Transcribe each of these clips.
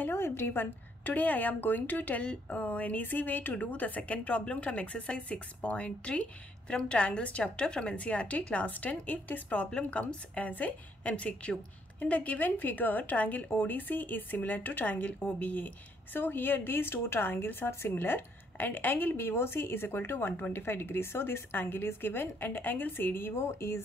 Hello everyone. Today I am going to tell uh, an easy way to do the second problem from exercise 6.3 from triangles chapter from NCERT class 10 if this problem comes as a MCQ. In the given figure triangle ODC is similar to triangle OBA. So here these two triangles are similar and angle BOC is equal to 125 degrees. So this angle is given and angle CDO is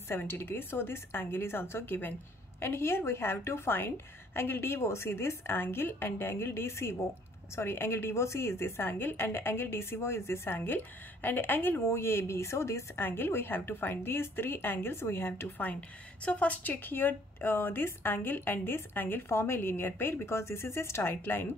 70 degrees. So this angle is also given and here we have to find angle DOC this angle and angle DCO sorry angle DOC is this angle and angle DCO is this angle and angle OAB so this angle we have to find. These three angles we have to find. So first check here uh, this angle and this angle form a linear pair because this is a straight line.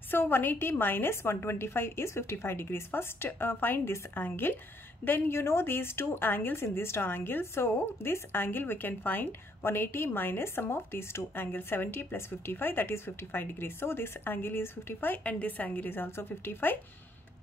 So 180 minus 125 is 55 degrees. First uh, find this angle then you know these two angles in this triangle. So this angle we can find 180 minus sum of these two angles 70 plus 55 that is 55 degrees. So this angle is 55 and this angle is also 55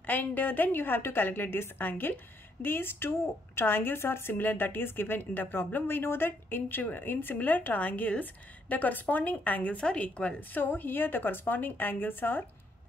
and uh, then you have to calculate this angle. These two triangles are similar that is given in the problem. We know that in in similar triangles the corresponding angles are equal. So here the corresponding angles are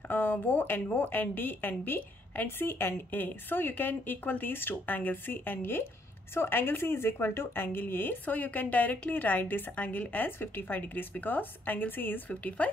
uh, O and O and D and B and C and A. So you can equal these two angles C and A. So angle C is equal to angle A. So you can directly write this angle as 55 degrees because angle C is 55.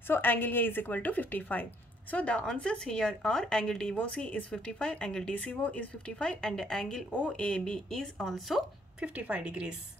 So angle A is equal to 55. So the answers here are angle DOC is 55, angle DCO is 55 and angle OAB is also 55 degrees.